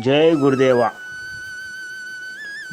జై గురుదేవ.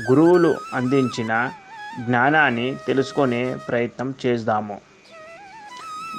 గురువులు అందించిన జ్ఞానాన్ని తెలుసుకునే ప్రయత్నం చేద్దాము.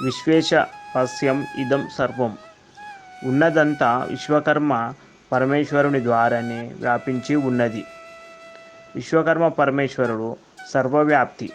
విశ్వేశ ఇదం సర్వం. ఉన్నదంతా విశ్వకర్మ పరమేశ్వరుని ద్వారానే వ్యాపించి ఉన్నది. విశ్వకర్మ పరమేశ్వరుడు సర్వవ్యాప్తి.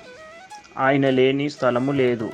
ఆయన లేని స్థలము లేదు.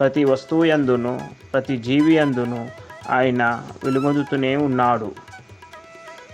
ప్రతి వస్తువు యందును ప్రతి జీవి ఎందును ఆయన వెలుగొందుతూనే ఉన్నాడు.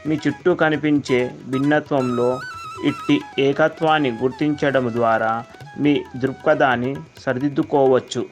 మీ చుట్టూ కనిపించే భిన్నత్వంలో ఇట్టి ఏకత్వాన్ని గుర్తించడం ద్వారా మీ దృక్పథాన్ని సరిదిద్దుకోవచ్చు.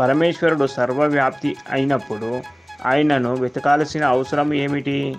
పరమేశ్వరుడు సర్వవ్యాప్తి అయినప్పుడు ఆయనను వెతకాల్సిన అవసరం ఏమిటి?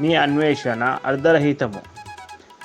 మీ అన్వేషణ అర్ధరహితము.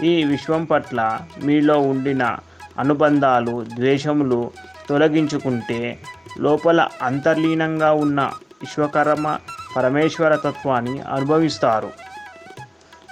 ఈ విశ్వం పట్ల మీలో ఉండిన అనుబంధాలు ద్వేషములు తొలగించుకుంటే లోపల అంతర్లీనంగా ఉన్న విశ్వకర్మ పరమేశ్వర తత్వాన్ని అనుభవిస్తారు.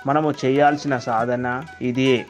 మనము చేయాల్సిన సాధన ఇదే.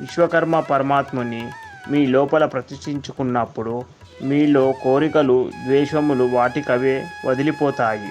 విశ్వకర్మ పరమాత్ముని మీ లోపల ప్రతిష్ఠించుకున్నప్పుడు మీలో కోరికలు ద్వేషములు వాటికవే వదిలిపోతాయి.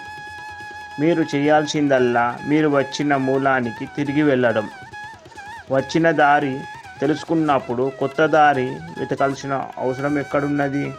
మీరు చేయాల్సిందల్లా మీరు వచ్చిన మూలానికి తిరిగి వెళ్ళడం. వచ్చిన దారి తెలుసుకున్నప్పుడు కొత్త దారి వెతకాల్సిన అవసరం ఎక్కడున్నది?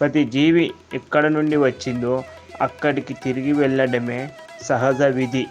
ప్రతి జీవి ఎక్కడ నుండి వచ్చిందో అక్కడికి తిరిగి వెళ్ళడమే సహజ విధి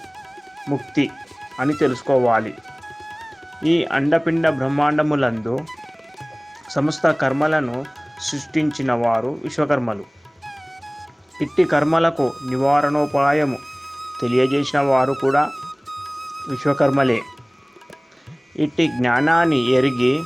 ముక్తి అని తెలుసుకోవాలి. ఈ అండపిండ బ్రహ్మాండములందు సమస్త కర్మలను సృష్టించిన వారు విశ్వకర్మలు. ఇట్టి కర్మలకు నివారణోపాయము తెలియజేసిన వారు కూడా విశ్వకర్మలే. ఇట్టి జ్ఞానాన్ని ఎరిగి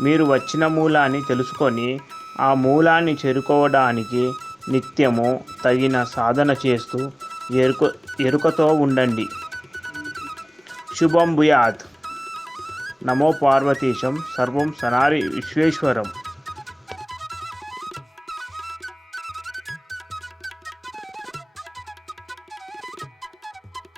మీరు వచ్చిన మూలాన్ని తెలుసుకొని ఆ మూలాన్ని చేరుకోవడానికి నిత్యము తగిన సాధన చేస్తూ ఎరుక ఎరుకతో ఉండండి. శుభం భూయాత్. నమో పార్వతీశం సర్వం సనారి విశ్వేశ్వరం.